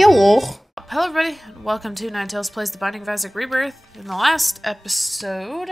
Hello. Hello everybody, and welcome to Ninetales Plays The Binding of Isaac Rebirth. In the last episode...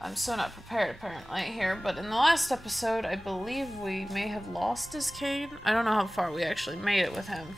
I'm so not prepared apparently here, but in the last episode I believe we may have lost his cane. I don't know how far we actually made it with him.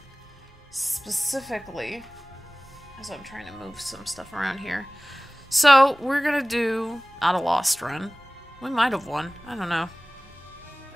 Specifically, as I'm trying to move some stuff around here. So, we're gonna do not a lost run. We might have won. I don't know.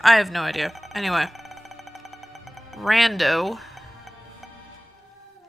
I have no idea. Anyway. Rando.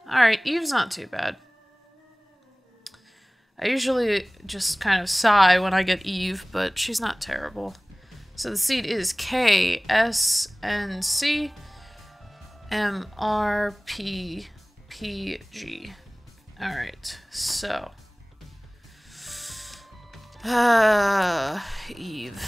Alright, Eve's not too bad. I usually just kind of sigh when I get Eve, but she's not terrible. So the seed is K, S, N, C, M, R, P, P, G. Alright, so. Uh, Eve.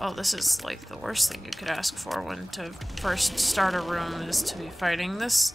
Oh, this is like the worst thing you could ask for when to first start a room is to be fighting this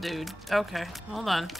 dude. Okay, hold on.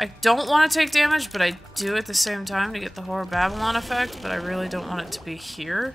I don't want to take damage, but I do at the same time to get the Whore of Babylon effect, but I really don't want it to be here.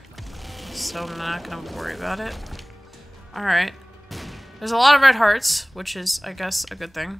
So I'm not going to worry about it. Alright. There's a lot of red hearts, which is, I guess, a good thing.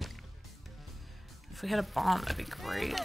If we hit a bomb, that'd be great.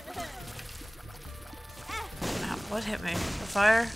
What hit me? The fire?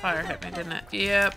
Fire hit me, didn't it? Yep.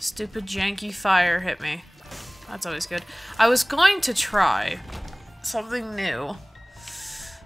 Stupid janky fire hit me. That's always good. I was going to try something new,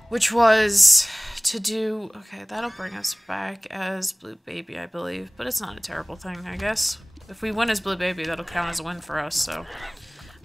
which was to do... Okay, that'll bring us back as Blue Baby, I believe, but it's not a terrible thing, I guess. If we win as Blue Baby, that'll count as a win for us, so...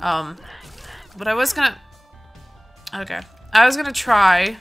Um, but I was gonna... Okay. I was gonna try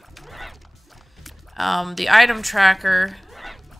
um, the item tracker,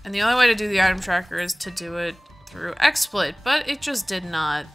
and the only way to do the item tracker is to do it through XSplit, but it just did not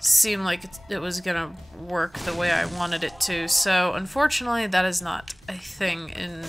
seem like it was gonna work the way I wanted it to. So unfortunately, that is not a thing in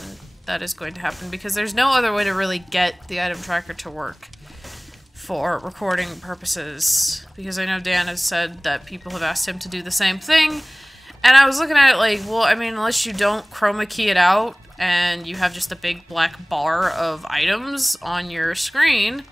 that is going to happen because there's no other way to really get the item tracker to work for recording purposes. Because I know Dan has said that people have asked him to do the same thing. And I was looking at it like, well, I mean, unless you don't chroma key it out and you have just a big black bar of items on your screen,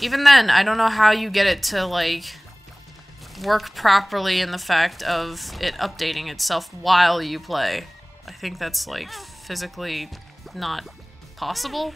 even then, I don't know how you get it to, like, work properly in the fact of it updating itself while you play. I think that's like physically not possible.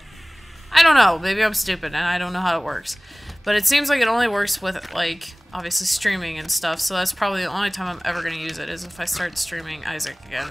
I don't know. Maybe I'm stupid and I don't know how it works. But it seems like it only works with like obviously streaming and stuff. So that's probably the only time I'm ever going to use it is if I start streaming Isaac again.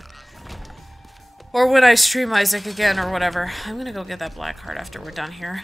Or when I stream Isaac again or whatever. I'm going to go get that black heart after we're done here.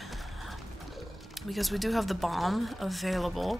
Because we do have the bomb available.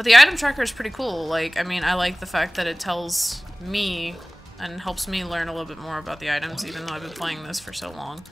But the item tracker is pretty cool. Like, I mean, I like the fact that it tells me and helps me learn a little bit more about the items, even though I've been playing this for so long.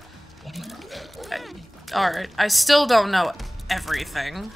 Alright, I still don't know everything.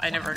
I never...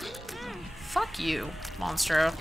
Fuck you, Monstro.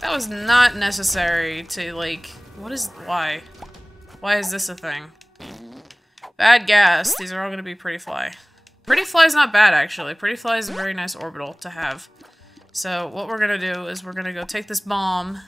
That was not necessary to, like... What is... Why? Why is this a thing? Bad gas. These are all gonna be Pretty Fly. Pretty Fly is not bad, actually. Pretty Fly is a very nice orbital to have. So what we're gonna do is we're gonna go take this bomb,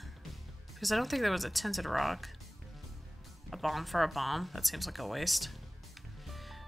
because I don't think there was a tinted rock. A bomb for a bomb. That seems like a waste.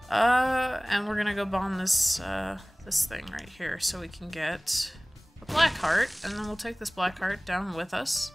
Uh, and we're gonna go bomb this, uh, this thing right here so we can get a black heart, and then we'll take this black heart down with us.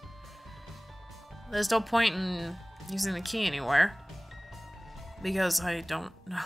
There's no point in using the key anywhere, because I don't know.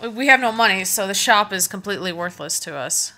We have no money, so the shop is completely worthless to us,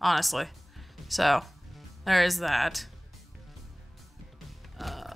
honestly. So, there is that. Uh,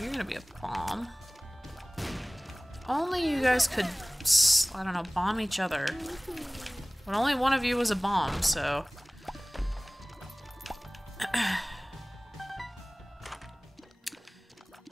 you're gonna be a bomb. Only you guys could, I don't know, bomb each other. But only one of you was a bomb, so...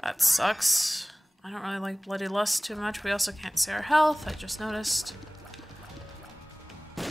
that sucks. I don't really like Bloody Lust too much. We also can't see our health, I just noticed.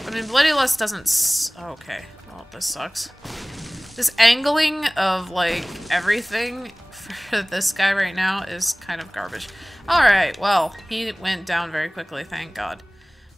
I mean, Bloody Lust doesn't... Oh, okay. This sucks. This angling of, like, everything for this guy right now is kind of garbage. Alright, well, he went down very quickly, thank god.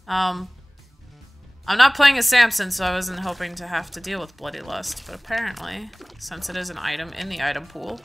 Um, I'm not playing as Samson, so I wasn't hoping to have to deal with Bloody Lust, but apparently, since it is an item in the item pool,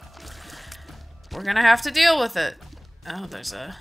we're gonna have to deal with it. Oh, there's a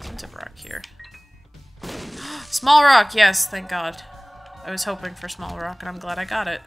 tinted rock here. Small rock, yes, thank god. I was hoping for small rock, and I'm glad I got it.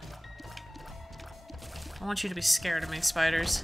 I want you to be scared of me, spiders.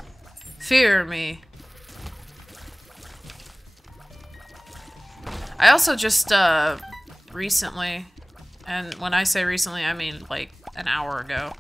Fear me. I also just, uh, recently, and when I say recently, I mean like an hour ago,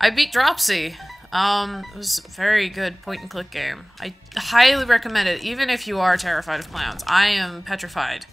I beat Dropsy. Um, it was a very good point and click game. I highly recommend it, even if you are terrified of clowns. I am petrified.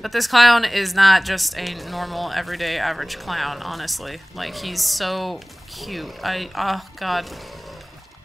But this clown is not just a normal, everyday, average clown, honestly. Like, he's so cute. I- oh, god.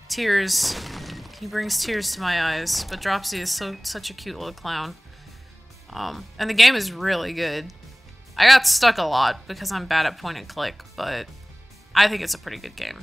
Tears. He brings tears to my eyes. But Dropsy is so such a cute little clown. Um, and the game is really good. I got stuck a lot because I'm bad at point and click, but I think it's a pretty good game.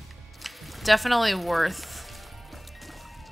Definitely worth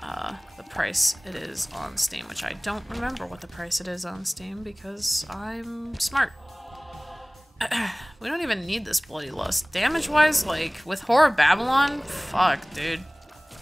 uh, price it is on Steam, which I don't remember what the price it is on Steam because I'm smart. we don't even need this Bloody Lust. Damage-wise, like, with Whore of Babylon, fuck, dude.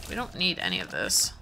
We don't need any of this.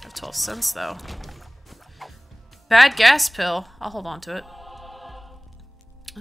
I have 12 cents, though. Bad gas pill. I'll hold on to it. Uh,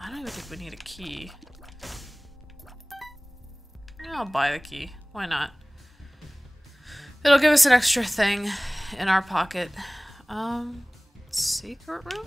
I don't even think we need a key. I'll buy the key. Why not? It'll give us an extra thing in our pocket. Um, secret room?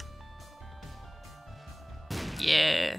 Yeah.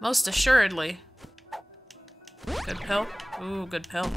Most assuredly. Good pill. Ooh, good pill.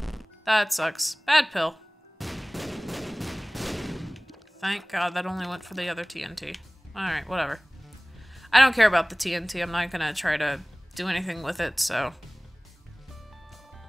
That sucks. Bad pill. Thank God that only went for the other TNT. Alright, whatever. I don't care about the TNT. I'm not gonna try to do anything with it, so...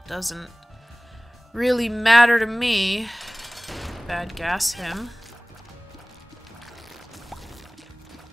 Doesn't really matter to me. Bad gas him.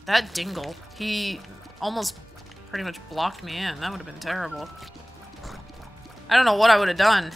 That dingle. He almost pretty much blocked me in. That would have been terrible. I don't know what I would have done.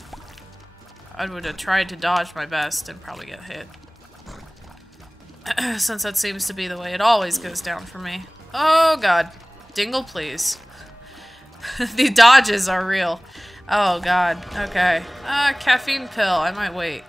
I would have tried to dodge my best and probably get hit. Since that seems to be the way it always goes down for me. Oh god. Dingle, please. the dodges are real. Oh god. Okay. Uh, caffeine pill. I might wait.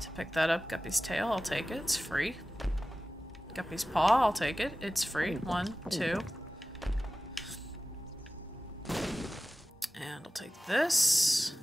To pick that up. Guppy's tail. I'll take it. It's free. Guppy's paw. I'll take it. It's free. One, two. And I'll take this.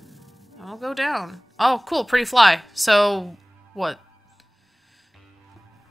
And I'll go down. Oh, cool. Pretty fly. So, what?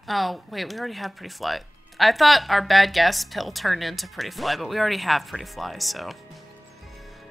Oh, wait. We already have pretty fly. I thought our bad gas pill turned into pretty fly, but we already have pretty fly, so...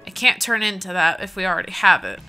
I can't turn into that if we already have it.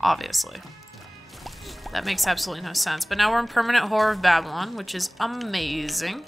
Obviously. That makes absolutely no sense. But now we're in Permanent Whore of Babylon, which is amazing.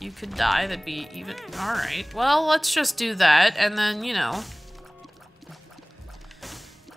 You could die, that'd be even... Alright, well, let's just do that, and then, you know...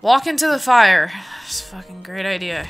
Walk into the fire. It's a fucking great idea.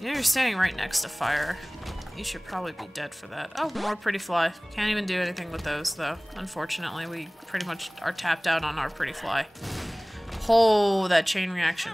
You're standing right next to fire. You should probably be dead for that. Oh, more pretty fly. Can't even do anything with those, though. Unfortunately, we pretty much are tapped out on our pretty fly. Oh, that chain reaction.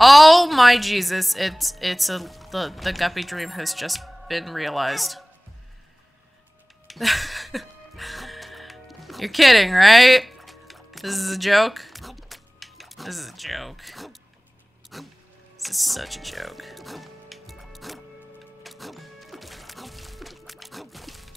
Oh my Jesus! It's it's a the the guppy dream has just been realized. You're kidding, right? This is a joke. This is a joke. This is such a joke.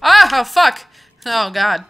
Ah, oh, fuck! Oh, God.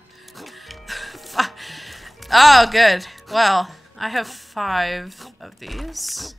oh, good. Well, I have five of these.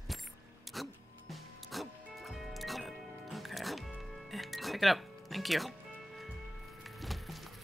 Okay. Pick it up. Thank you.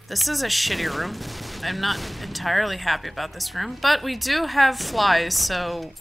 This is a shitty room. I'm not entirely happy about this room, but we do have flies, so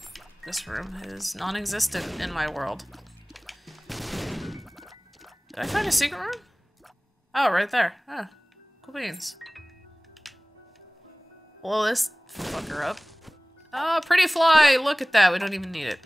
this room is non-existent in my world. Did I find a secret room? Oh, right there. Ah, cool beans. Blow this fucker up. Oh, pretty fly! Look at that. We don't even need it.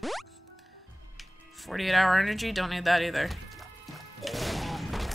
48 hour energy? Don't need that either.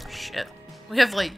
Shit. We have like...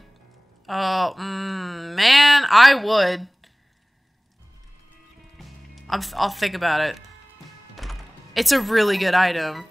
Oh, mm, man, I would. I'm th I'll think about it. It's a really good item.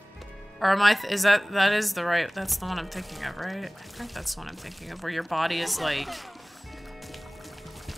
Or am I, is that, that is the right, that's the one I'm thinking of, right? I think that's the one I'm thinking of, where your body is like,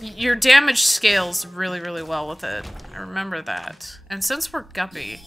your damage scales really, really well with it. I remember that. And since we're Guppy,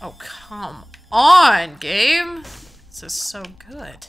Oh, come on, game! This is so good.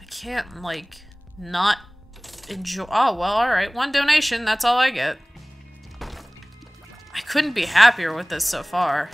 I can't, like, not enjoy- Oh, well, alright. One donation, that's all I get. I couldn't be happier with this so far.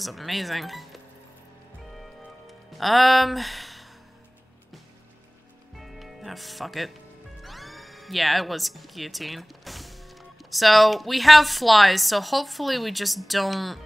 Is amazing. Um... Ah, fuck it. Yeah, it was guillotine. So, we have flies, so hopefully we just don't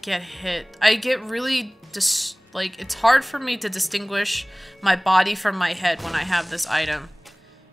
get hit. I get really dis like it's hard for me to distinguish my body from my head when I have this item.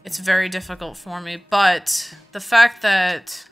It's very difficult for me, but the fact that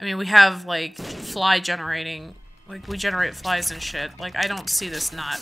I mean, we have like fly generating, like we generate flies and shit. Like I don't see this not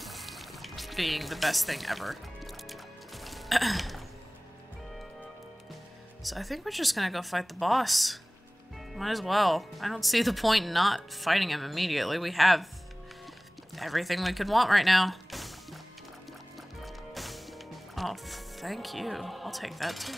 being the best thing ever. so I think we're just gonna go fight the boss. Might as well. I don't see the point in not fighting him immediately. We have everything we could want right now. Oh, thank you. I'll take that too.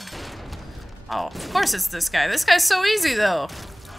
Oh, of course it's this guy. This guy's so easy though.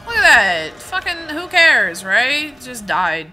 Look at that. Fucking who cares, right? Just died.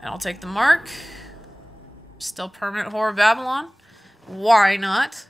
And I'll take the mark. Still permanent Whore of Babylon. Why not?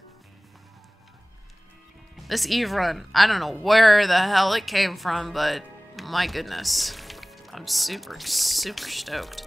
This Eve run, I don't know where the hell it came from, but my goodness. I'm super, super stoked.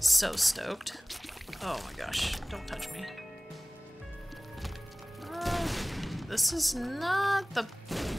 So stoked. Oh my gosh, don't touch me. This is not the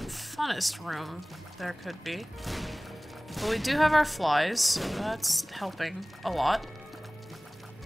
funnest room there could be. But we do have our flies, so that's helping a lot.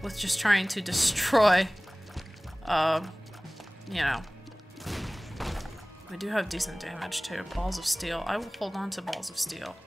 With just trying to destroy, um, you know, we do have decent damage too. Balls of Steel. I will hold on to Balls of Steel.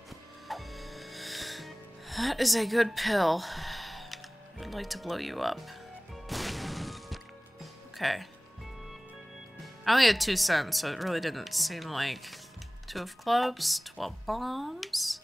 That is a good pill. I'd like to blow you up. Okay. I only had two cents, so it really didn't seem like... Two of clubs, 12 bombs.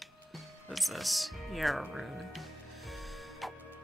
What's this? Jera rune.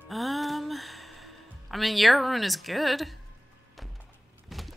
Um... I mean, Jera rune is good.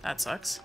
That sucks.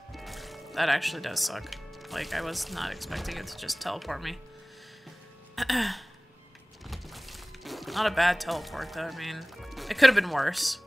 That actually does suck. Like, I was not expecting it to just teleport me. not a bad teleport, though. I mean, it could have been worse.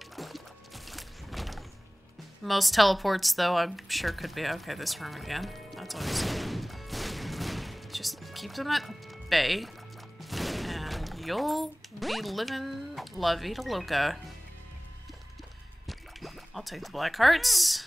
Most teleports, though, I'm sure could be... Okay, this room again. That's always... Just keep them at bay. And you'll be living La Vida Loca. I'll take the black hearts.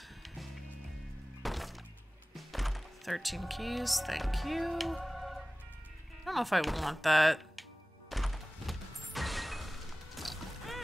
13 keys, thank you. I don't know if I want that.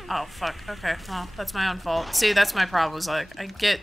Oh, fuck. Okay, well, that's my own fault. See, that's my problem, is like, I get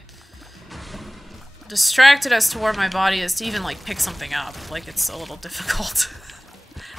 distracted as to where my body is to even, like, pick something up. Like, it's a little difficult.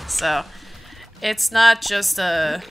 so, it's not just a...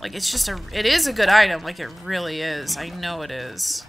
Like, it's just a... It is a good item, like, it really is. I know it is.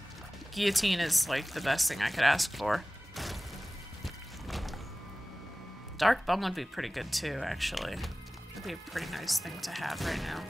Guillotine is, like, the best thing I could ask for. Dark Bum would be pretty good too, actually. It'd be a pretty nice thing to have right now.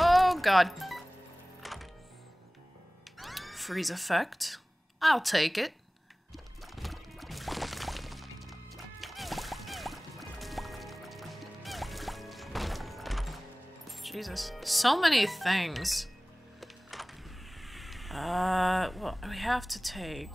Oh, God. Freeze effect. I'll take it. Jesus. So many things. Uh, well, we have to take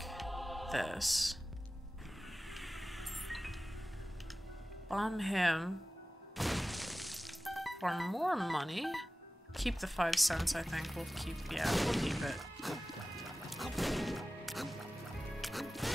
this. Bomb him for more money. Keep the five cents, I think. We'll keep, yeah, we'll keep it.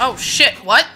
Oh, shit, what?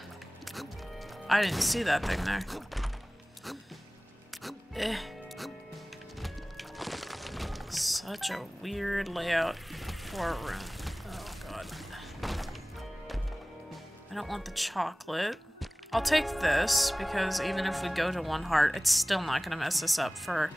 I didn't see that thing there. Eh. Such a weird layout for a room. Oh, God. I don't want the chocolate. I'll take this, because even if we go to one heart, it's still not to mess us up for,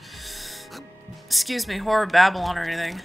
excuse me, Whore of Babylon or anything.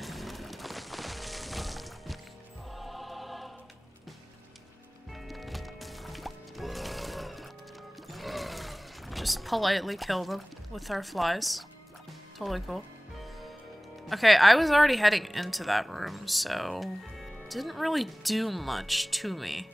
Just politely kill them with our flies. Totally cool. Okay, I was already heading into that room, so didn't really do much to me.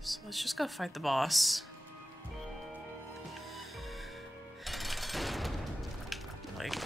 So let's just go fight the boss. Like...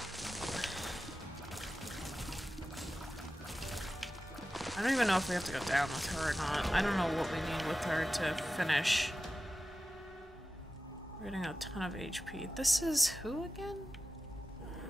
I don't even know if we have to go down with her or not. I don't know what we need with her to finish. We're getting a ton of HP. This is who again?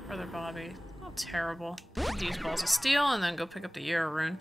Brother Bobby. Oh, terrible. These Balls of Steel and then go pick up the Jera rune.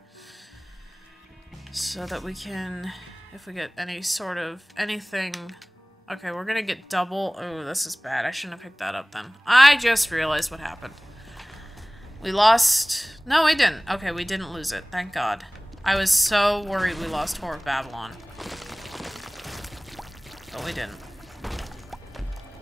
So that we can, if we get any sort of anything... Okay, we're gonna get double... Oh, this is bad. I shouldn't have picked that up then. I just realized what happened. We lost... No, we didn't. Okay, we didn't lose it. Thank God. I was so worried we lost Whore of Babylon. But we didn't.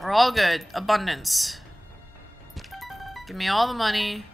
We're all good. Abundance. Give me all the money,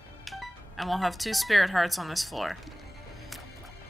and we'll have two spirit hearts on this floor.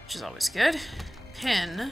Which is always good. Pin.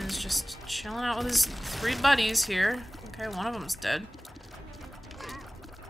Pin's just chilling out with his three buddies here. Okay, one of them's dead.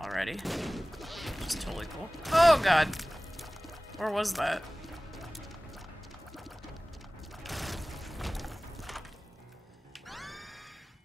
Already. Which is totally cool. Oh god. Where was that?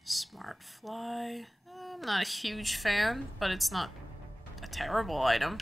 Smart fly. I'm not a huge fan, but it's not a terrible item.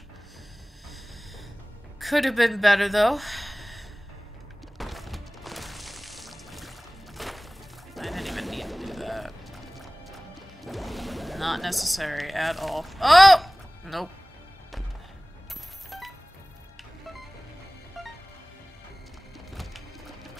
Could have been better, though. Not necessary at all. Oh! Nope.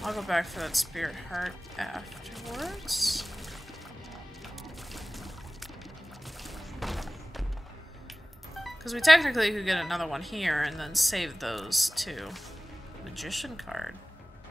I'll go back for that spirit heart afterwards. Because we technically could get another one here and then save those two. Magician card.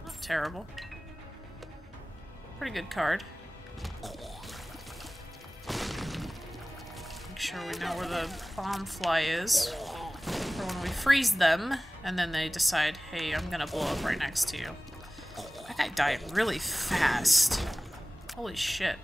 Not terrible. Pretty good card. Sure we know where the bomb fly is. For when we freeze them, and then they decide, hey, I'm gonna blow up right next to you. That guy died really fast. Holy shit.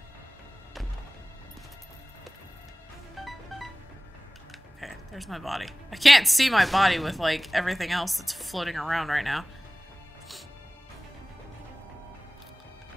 Okay, there's my body. I can't see my body with, like, everything else that's floating around right now.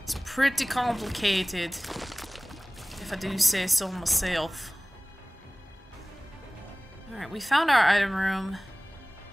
It's pretty complicated, if I do say so myself. We found our item room.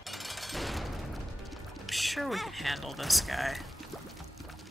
I'm sure we can handle this guy.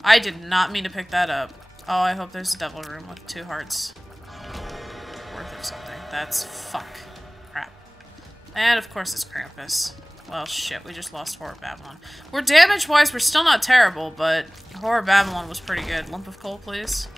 I did not mean to pick that up. Oh, I hope there's a devil room with two hearts. Worth of something. That's fuck. Crap. And of course it's Krampus. Well, shit, we just lost Whore of Babylon. We're damage-wise, we're still not terrible, but Whore of Babylon was pretty good. Lump of coal, please.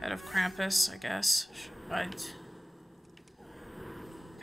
Head of Krampus, I guess. I...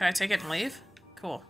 Can I take it and leave? Cool.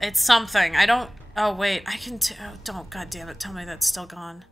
It's something. I don't... Oh, wait. I can... Oh, don't. God damn it. Tell me that's still gone.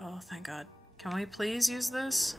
Oh, thank God. Can we please use this?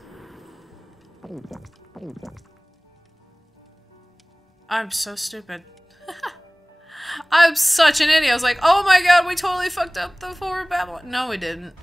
I'm so stupid. I'm such an idiot. I was like, oh my god, we totally fucked up the Whore of Babylon. No, we didn't.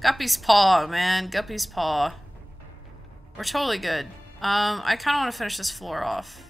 Guppy's paw, man. Guppy's paw. We're totally good. Um, I kind of want to finish this floor off.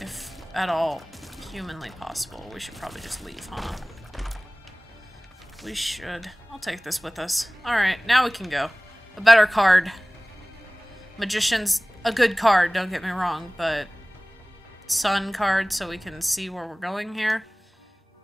If at all humanly possible. We should probably just leave, huh? We should. I'll take this with us. Alright, now we can go. A better card. Magician's a good card, don't get me wrong, but sun card so we can see where we're going here.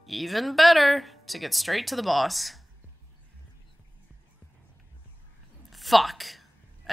Even better to get straight to the boss. Fuck.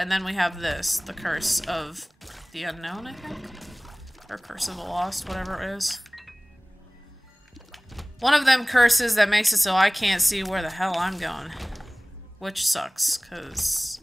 And then we have this, the Curse of the Unknown, I think? Or Curse of the Lost, whatever it is. One of them curses that makes it so I can't see where the hell I'm going. Which sucks, because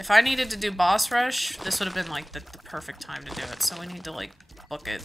if I needed to do boss rush, this would have been like the, the perfect time to do it. So we need to like book it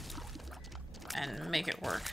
and make it work.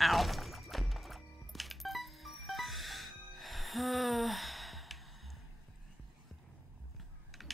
Ow.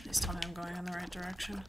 please tell me I'm going in the right direction.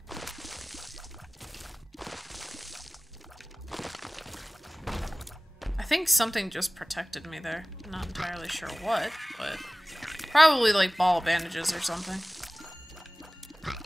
I think something just protected me there. Not entirely sure what, but... Probably like ball bandages or something.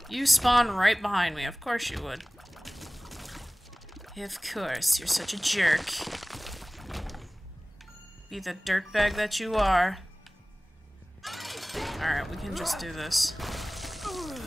You spawn right behind me. Of course you would. Of course, you're such a jerk. Be the dirtbag that you are. Alright, we can just do this.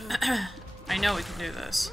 I know we can do this.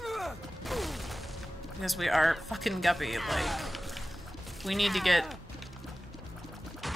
Because we are fucking guppy, like... We need to get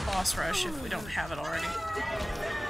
boss rush if we don't have it already.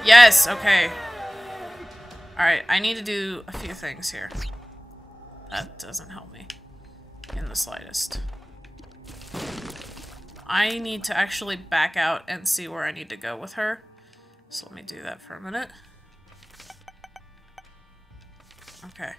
Yes, okay. Alright, I need to do a few things here. That doesn't help me in the slightest. I need to actually back out and see where I need to go with her. So let me do that for a minute. Okay.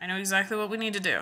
I know exactly what we need to do.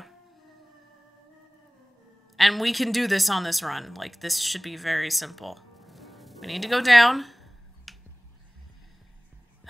And we can do this on this run. Like, this should be very simple. We need to go down.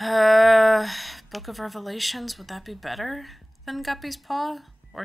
Uh, Book of Revelations, would that be better than Guppy's Paw? Or,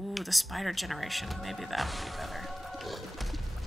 ooh, the Spider Generation. Maybe that would be better.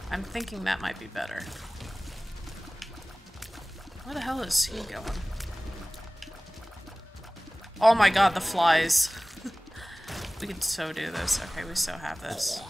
I'm thinking that might be better. Where the hell is he going? Oh my god, the flies. we could so do this. Okay, we so have this.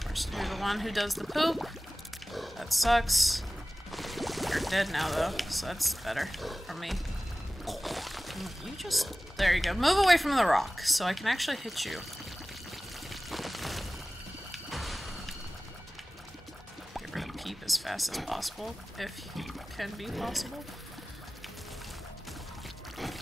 First, you're the one who does the poop. That sucks. You're dead now, though, so that's better for me. You just... There you go. Move away from the rock, so I can actually hit you. Peep as fast as possible, if can be possible.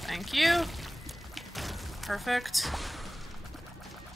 Thank you. Perfect.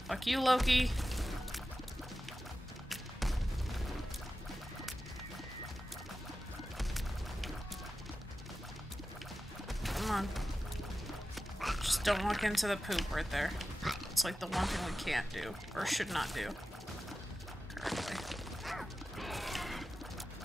Fuck you, Loki. Come on. Just don't walk into the poop right there. It's like the one thing we can't do, or should not do.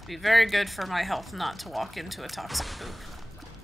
Be very good for my health not to walk into a toxic poop.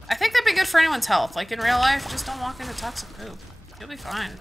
I think that'd be good for anyone's health. Like in real life, just don't walk into toxic poop. You'll be fine.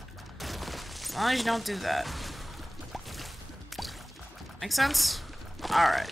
As long as you don't do that. Make sense? Alright.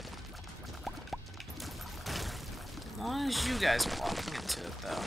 As long as you guys are walking into it, though.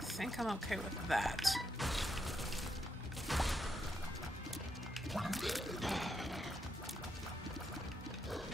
I think I'm okay with that.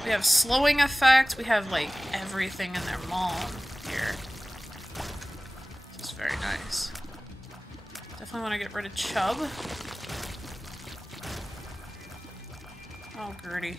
We have slowing effect, we have like everything in their maw here. This is very nice. Definitely want to get rid of Chub. Oh, Gertie.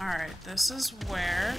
Alright, this is where...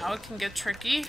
How it can get tricky.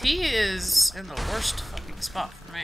He is in the worst spot for me.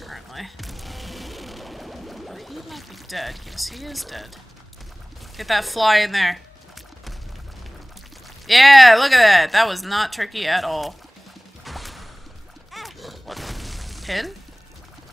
Currently. Oh, he might be dead. Yes, he is dead. Get that fly in there. Yeah, look at that. That was not tricky at all. What? Pin?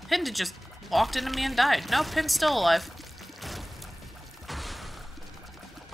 Pin just walked into me and died. No, Pin's still alive.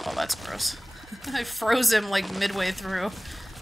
Oh, that's gross. I froze him like midway through.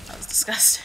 That was disgusting.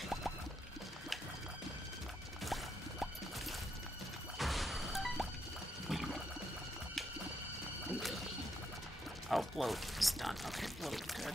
Oh, bloat is done. Okay, bloat, good.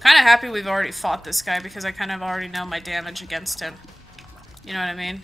Kind of happy we've already fought this guy because I kind of already know my damage against him. You know what I mean?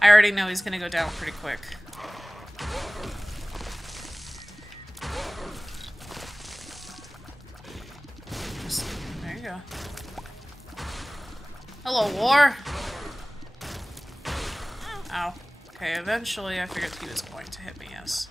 I already know he's gonna go down pretty quick. There you go. Hello, War! Ow. Okay, eventually I figured he was going to hit me, yes.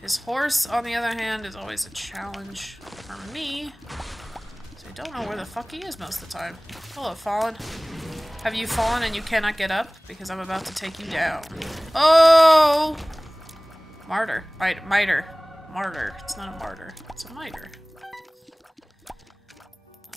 His horse, on the other hand, is always a challenge for me. So I don't know where the fuck he is most of the time. Hello, Fallen. Have you fallen and you cannot get up? Because I'm about to take you down. Oh! Martyr. Miter. Miter. Martyr. It's not a martyr. It's a miter.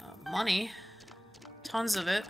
Uh, money. Tons of it.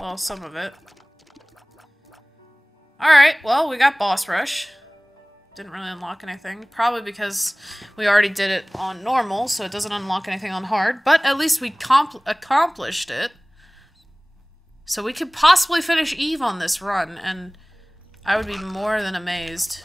Well, some of it. Alright, well, we got Boss Rush. Didn't really unlock anything. Probably because we already did it on normal, so it doesn't unlock anything on hard. But at least we accomplished it. So we could possibly finish Eve on this run, and I would be more than amazed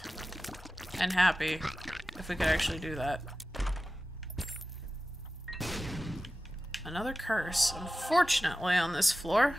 and happy if we could actually do that. Another curse, unfortunately, on this floor.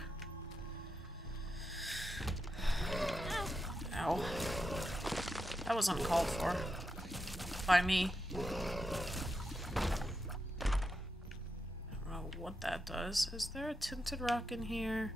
Ow. That was uncalled for. By me. I don't know what that does. Is there a tinted rock in here?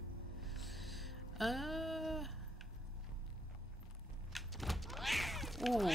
Uh... Ooh.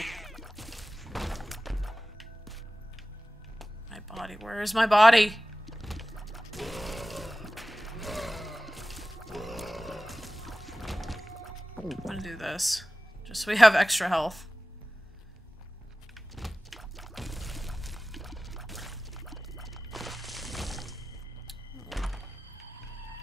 My body. Where is my body? I'm gonna do this. Just so we have extra health.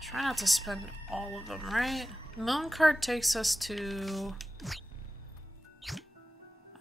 Try not to spend all of them, right? Moon card takes us to...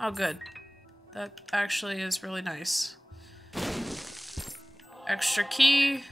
Oh, good. That actually is really nice. Extra key.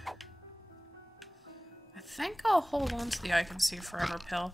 I think I'll hold on to the I can see forever pill.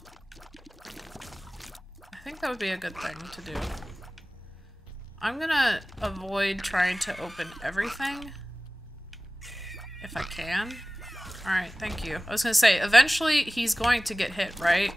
Think that would be a good thing to do. I'm gonna avoid trying to open everything. If I can. Alright, thank you. I was gonna say, eventually he's going to get hit, right?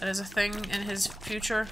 That is a thing in his future.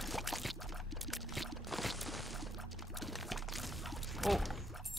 Oh,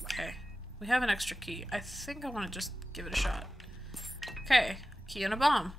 okay. We have an extra key. I think I want to just give it a shot. Okay, key and a bomb.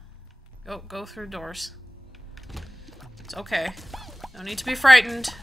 Go, go through doors. Okay. No need to be frightened.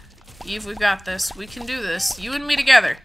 Eve, we've got this. We can do this. You and me together.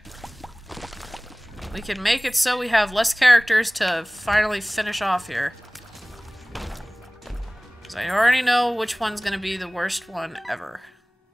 We can make it so we have less characters to finally finish off here. Because I already know which one's going to be the worst one ever.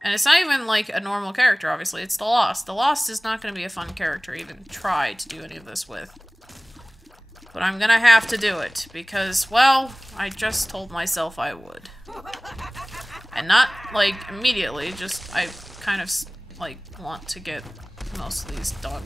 And it's not even like a normal character, obviously. It's the Lost. The Lost is not going to be a fun character even try to do any of this with. But I'm going to have to do it because, well, I just told myself I would. And not, like, immediately, just I kind of, like, want to get most of these done.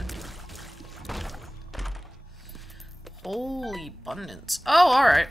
Holy abundance. Oh, alright.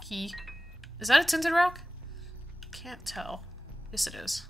Key. Is that a tinted rock? Can't tell. Yes, it is.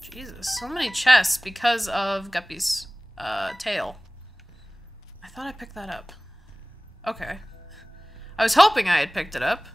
Jesus, so many chests because of Guppy's uh, tail. I thought I picked that up. Okay. I was hoping I had picked it up.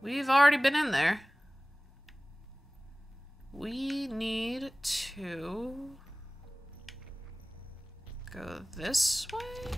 We've already been in there. We need to go this way?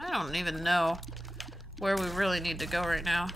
I don't even know where we really need to go right now.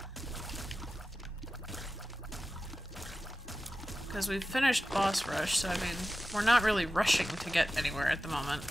Because we've finished boss rush, so I mean, we're not really rushing to get anywhere at the moment.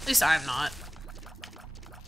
At least I'm not.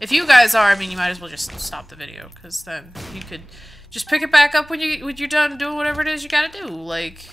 If you guys are, I mean, you might as well just stop the video, because then you could just pick it back up when, you, when you're done doing whatever it is you gotta do. Like,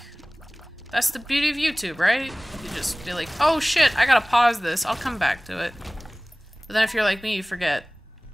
that's the beauty of YouTube, right? You just be like, oh shit, I gotta pause this. I'll come back to it. But then if you're like me, you forget.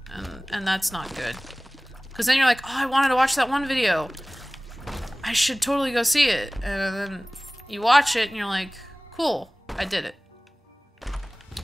And, and that's not good. Because then you're like, oh, I wanted to watch that one video. I should totally go see it. And then you watch it and you're like, cool, I did it.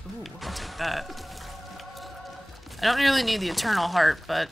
Ooh, I'll take that. I don't really need the Eternal Heart, but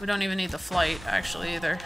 we don't even need the Flight, actually, either.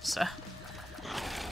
So...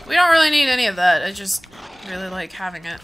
We don't really need any of that. I just really like having it.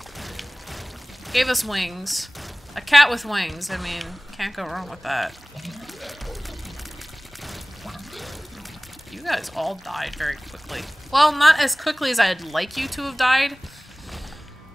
Gave us wings. A cat with wings. I mean, can't go wrong with that. You guys all died very quickly. Well, not as quickly as I'd like you to have died.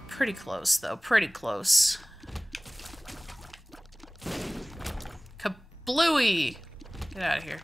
Pretty close, though. Pretty close. Kablooey! Get out of here.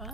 Uh,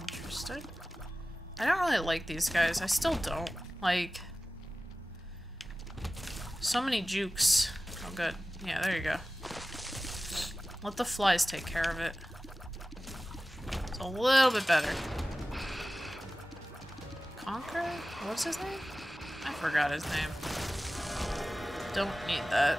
interesting. I don't really like these guys. I still don't. Like... So many jukes. Oh, good. Yeah, there you go. Let the flies take care of it. It's a little bit better. Conquer? What's his name? I forgot his name. Don't need that.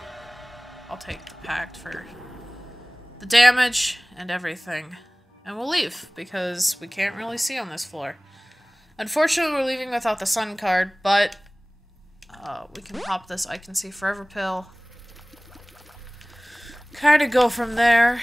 I'll take the pact for the damage and everything. And we'll leave, because we can't really see on this floor. Unfortunately, we're leaving without the sun card, but uh, we can pop this I can see forever pill. Kind of go from there.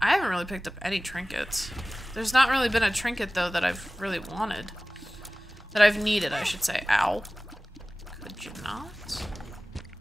I haven't really picked up any trinkets. There's not really been a trinket, though, that I've really wanted. That I've needed, I should say. Ow. Could you not?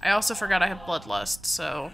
I also forgot I have Bloodlust, so...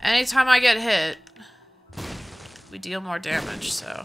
Anytime I get hit, we deal more damage, so...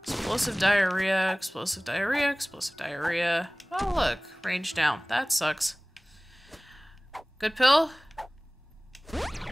Explosive diarrhea, explosive diarrhea, explosive diarrhea. Oh, look. Range down. That sucks. Good pill?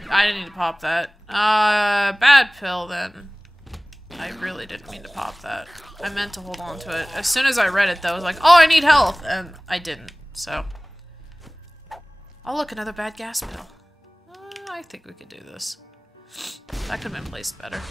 I didn't need to pop that. Uh, bad pill, then. I really didn't mean to pop that. I meant to hold on to it. As soon as I read it, though, I was like, oh, I need health! And I didn't, so. Oh, look, another bad gas pill. Uh, I think we could do this. That could have been placed better.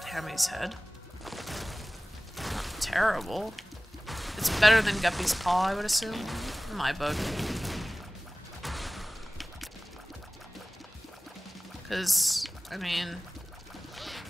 Tammy's head. Not terrible. It's better than Guppy's paw, I would assume. In my book. Because, I mean...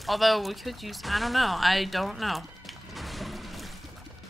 Although, we could use... I don't know. I don't know.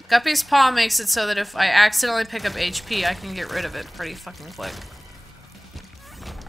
Guppy's paw makes it so that if I accidentally pick up HP, I can get rid of it pretty fucking quick.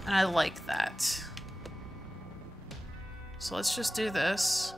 And I like that. So let's just do this.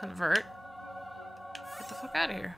Convert. Get the fuck out of here.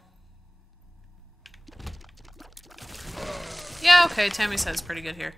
Yeah, okay, Tammy's head's pretty good here.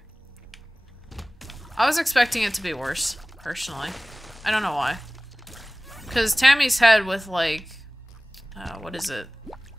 I was expecting it to be worse, personally. I don't know why. Because Tammy's head with, like, uh, what is it?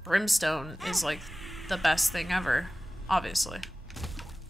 Brimstone is, like, the best thing ever. Obviously.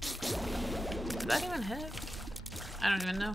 Did that even hit? I don't even know.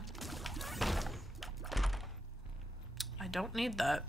I don't need that.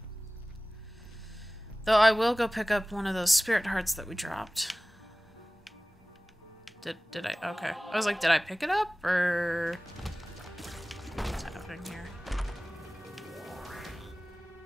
Though I will go pick up one of those spirit hearts that we dropped. Did, did I? Okay. I was like, did I pick it up? Or... What's here?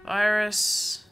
Virus.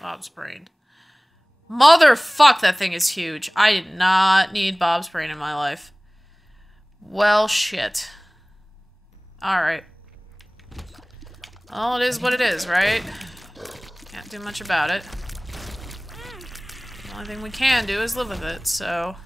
Bob's brain. Motherfuck, that thing is huge. I did not need Bob's brain in my life. Well, shit. Alright. Well, it is what it is, right? Can't do much about it. The only thing we can do is live with it, so...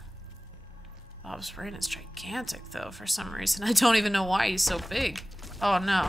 Bob's brain is gigantic, though, for some reason. I don't even know why he's so big. Oh, no.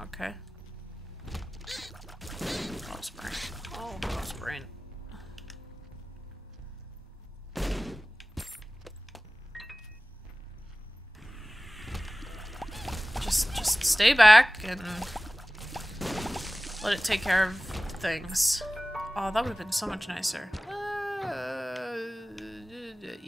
Okay. Bob's brain. Oh, brain. Just, just stay back and let it take care of things. Oh, that would have been so much nicer.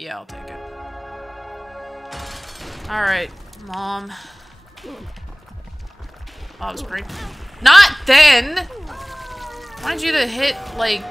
Yeah, I'll take it. Alright, Mom. Oh, Bob's brain. Not then! I wanted you to hit, like...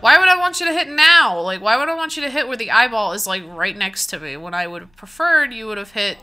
Why would I want you to hit now? Like, why would I want you to hit where the eyeball is, like, right next to me? When I would have preferred you would have hit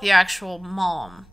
the actual mom.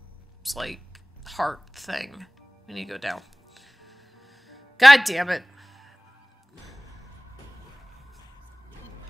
It's like, heart thing. We need to go down. God damn it.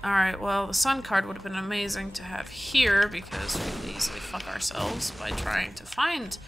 Alright, well, the sun card would have been amazing to have here because we could easily fuck ourselves by trying to find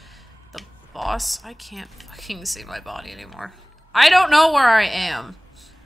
the boss. I can't fucking see my body anymore. I don't know where I am.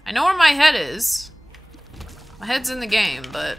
I know where my head is. My head's in the game, but...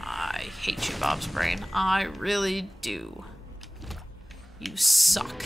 I hate you, Bob's Brain. I really do. You suck.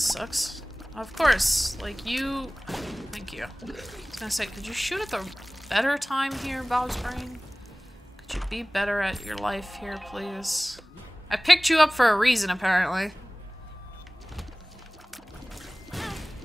Sucks. Of course, like you... Thank you. I was gonna say, could you shoot at the better time here, Bob's Brain? Could you be better at your life here, please? I picked you up for a reason, apparently.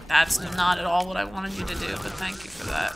That's not at all what I wanted you to do, but thank you for that.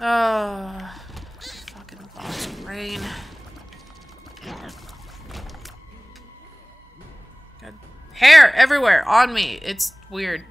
Oh, fucking Bob's brain. Hair everywhere on me. It's weird.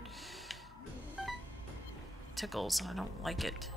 Tickles. I don't like it.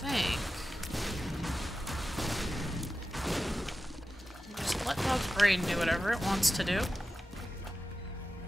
Think. Just let Bob's brain do whatever it wants to do.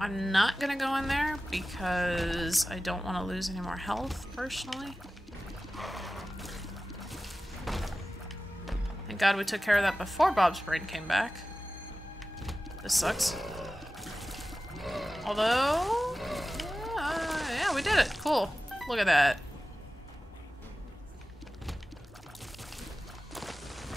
I'm not gonna go in there because I don't want to lose any more health, personally. Thank God we took care of that before Bob's brain came back. This sucks. Although... Uh, yeah, we did it. Cool. Look at that.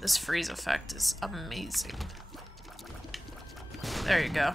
This freeze effect is amazing. There you go.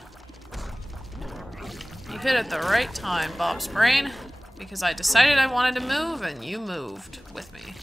You hit at the right time, Bob's brain, because I decided I wanted to move and you moved with me.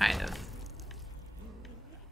Kind of.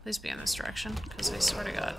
Please be in this direction, because I swear to God,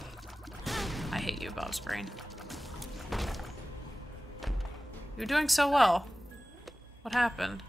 I hate you, Bob's brain. You're doing so well. What happened?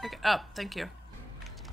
Pick it up, thank you.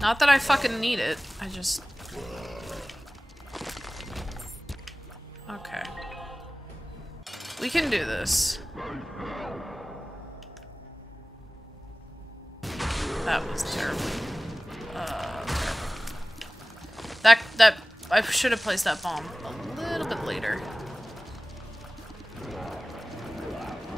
Not that I fucking need it, I just... Okay. We can do this. That was terrible. Uh, terrible. That, that, I should have placed that bomb a little bit later.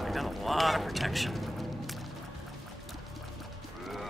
I got a lot of protection.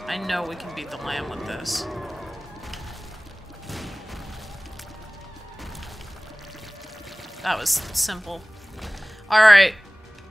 I know we can beat the lamb with this. That was simple. Alright.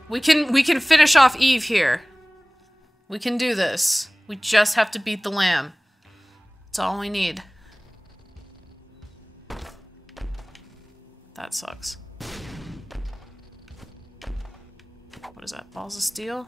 We can we can finish off Eve here. We can do this. We just have to beat the lamb. That's all we need. That sucks. What is that? Balls of steel?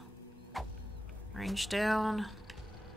Range down.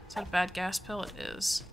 Is that a bad gas pill? It is.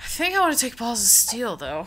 I think I want to take balls of steel, though.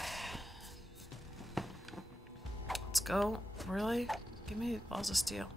Let's go. Really? Give me balls of steel.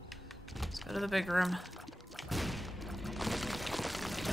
Let's go to the big room.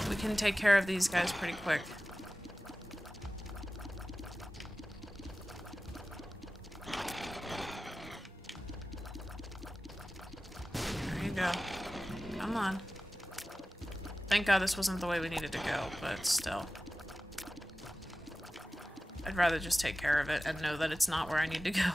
We can take care of these guys pretty quick. Go. Come on. Thank God this wasn't the way we needed to go, but still. I'd rather just take care of it and know that it's not where I need to go.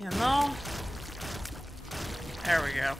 You know? There we go.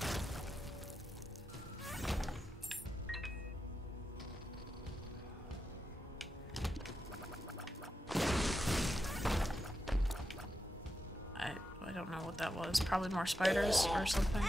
Probably more spiders or something.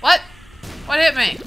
What? What hit me?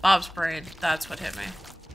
Bob's brain. That's what hit me.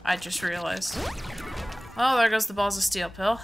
I just realized. Oh, there goes the balls of steel pill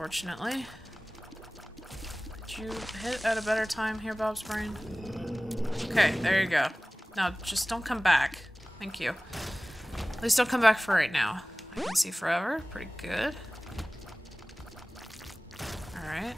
unfortunately. Did you hit at a better time here, Bob's brain? Okay, there you go. Now, just don't come back. Thank you. At least don't come back for right now. I can see forever. Pretty good. Alright.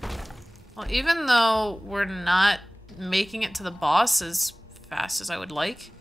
Well, even though we're not making it to the boss as fast as I would like,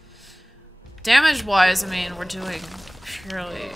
damage-wise, I mean, we're doing purely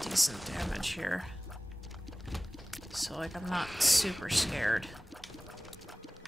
decent damage here. So, like, I'm not super scared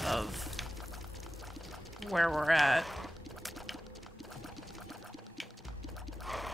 of where we're at.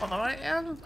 Although I am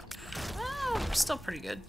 well, still pretty good.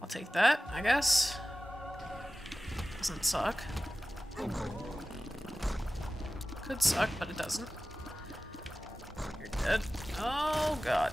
I'll take that, I guess. Doesn't suck. Could suck, but it doesn't. You're dead. Oh, God.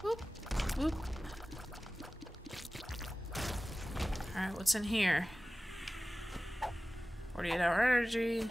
Whoop. Whoop. Alright, what's in here? 48 hour energy.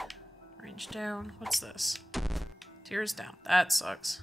Range down. What's this? Tears down. That sucks.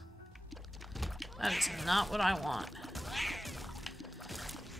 That is not what I want.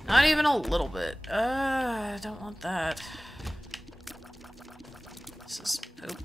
Not even a little bit. Uh, I don't want that. This is poop.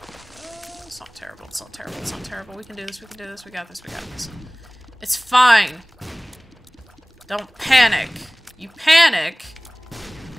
Uh, it's not terrible. It's not terrible. It's not terrible. We can do this. We can do this. We got this. We got this. It's fine. Don't panic. You panic,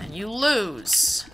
and you lose.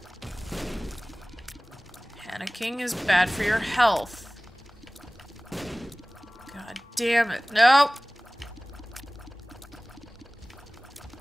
Panicking is bad for your health. God damn it. Nope.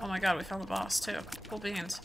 Oh my god, we found the boss too. Cool beans.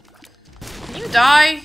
Can you die?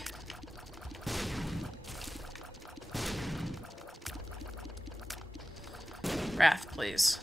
Wrath, please.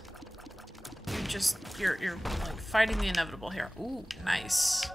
You just you're you're like fighting the inevitable here. Ooh, nice.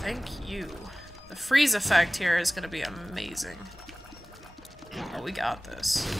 Thank you. The freeze effect here is gonna be amazing. Oh, we got this.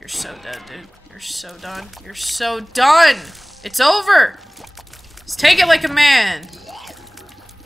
You're so dead, dude. You're so done. You're so done! It's over! Just take it like a man.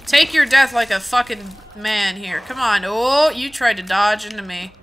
Take your death like a fucking man here. Come on. Oh, you tried to dodge into me.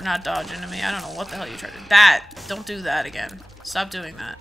Or not dodge into me. I don't know what the hell you tried to- That! Don't do that again. Stop doing that.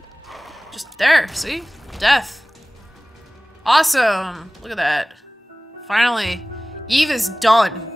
Just there. See? Death. Awesome! Look at that. Finally. Eve is done.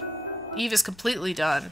Eve is completely done.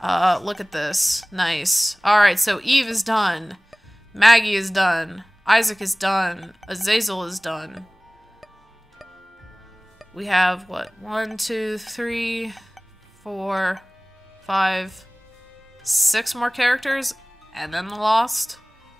Uh, look at this. Nice. Alright, so Eve is done. Maggie is done. Isaac is done. Azazel is done. We have, what, one, two, three, four, five, six more characters, and then the Lost.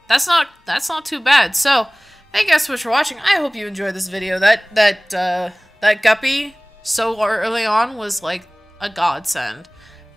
That's not, that's not too bad. So, thank you guys so much for watching. I hope you enjoyed this video. That, that, uh, that guppy so early on was, like, a godsend.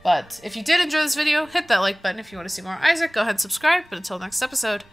But if you did enjoy this video, hit that like button if you want to see more Isaac. Go ahead and subscribe. But until next episode,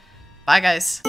bye guys.